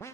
This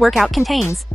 workout contains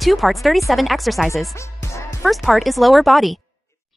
two parts 37 exercises. First part is lower body,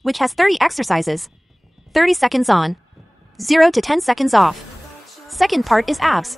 which has 30 exercises, 30 seconds on, 0 to 10 seconds off. Second part is abs,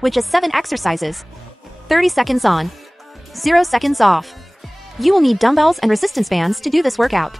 with just 7 exercises. 30 seconds on, 0 seconds off. You will need dumbbells and resistance bands to do this workout.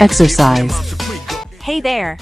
Exercise Hey there!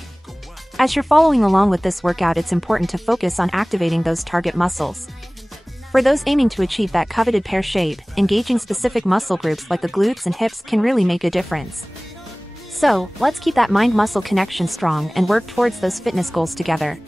As you're following along with this workout it's important to focus on activating those target muscles. For those aiming to achieve that coveted pear shape, engaging specific muscle groups like the glutes and hips can really make a difference. So, let's keep that mind-muscle connection strong and work towards those fitness goals together.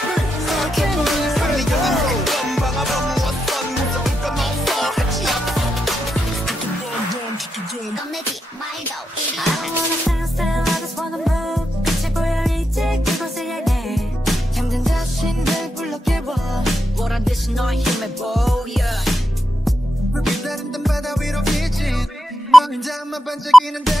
반짝이는 데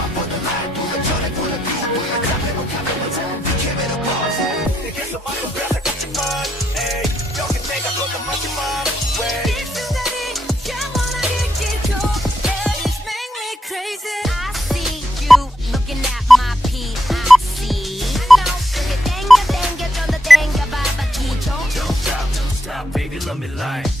Let me like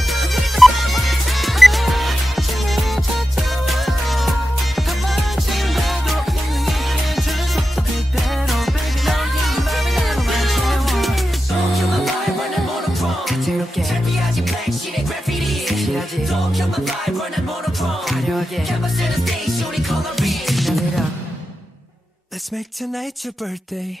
tonight's your birthday.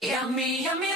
Yummy, yummy.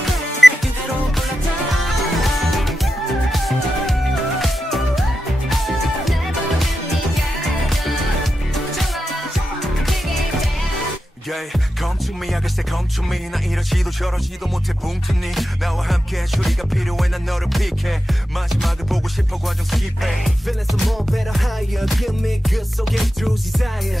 글쎄 건투미나 이러지도 저러지도 못해 뭉튼니? 나와 함께 추리가 필요해 난 너를 픽해. 마지막을 보고 싶어 과정 skip해. Feeling some more better higher. Give me 그 속에 true desire.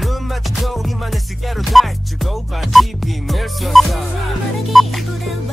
눈 맞춰도 이만의 세계로 날 주고 바지 비밀 속아. 사랑하기 이보다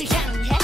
Yeah.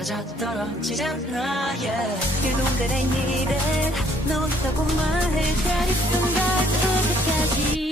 빠져떨어지지 않나 yeah. 그동안의 일에 너 있다고 말해 자리 순간 어디까지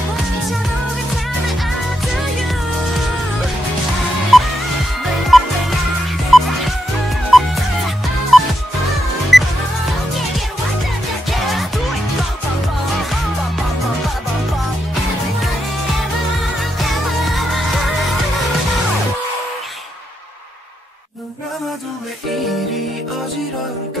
나마도 왜 이리 어지러울까?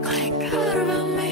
그러니까. 걸까.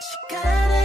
しか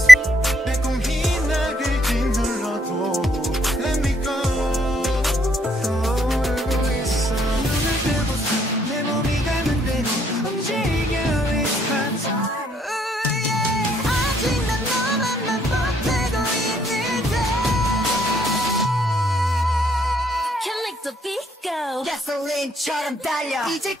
pantalla. DJ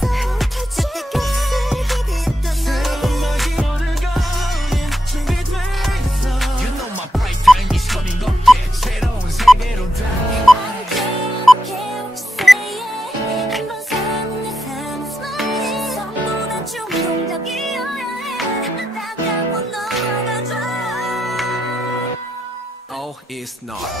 not.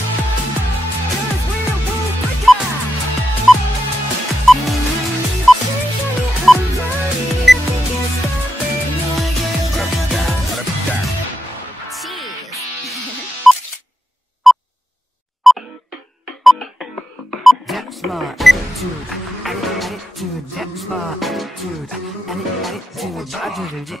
my attitude 아니 attitude 마주들지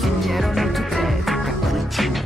신기로 눈두대 attitude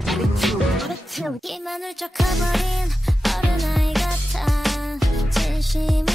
attitude 끼만 훌쩍 가버린 어린아이 같아 진심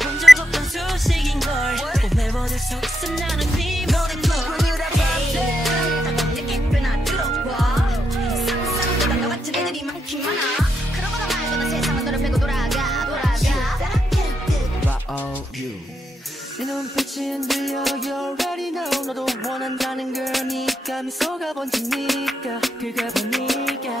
보니까 미소가 번지니까 그가 보니까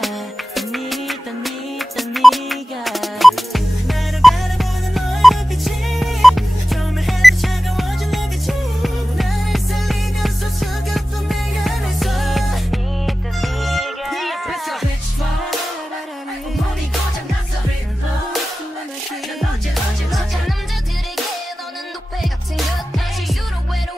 니다 니다 니가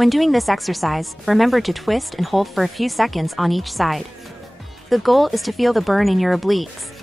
When doing this exercise, remember to twist and hold for a few seconds on each side. The goal is to feel the burn in your obliques,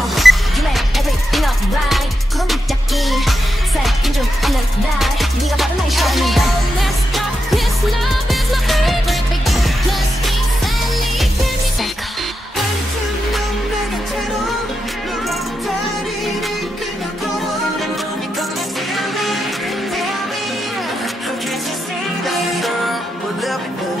I know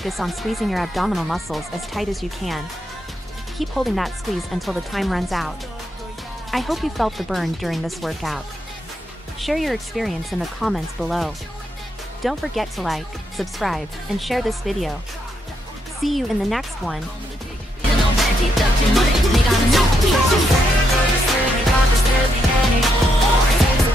focus on squeezing your abdominal muscles as tight as you can. Keep holding that squeeze until the time runs out. I hope you felt the burn during this workout. Share your experience in the comments below. Don't forget to like, subscribe, and share this video. See you in the next one.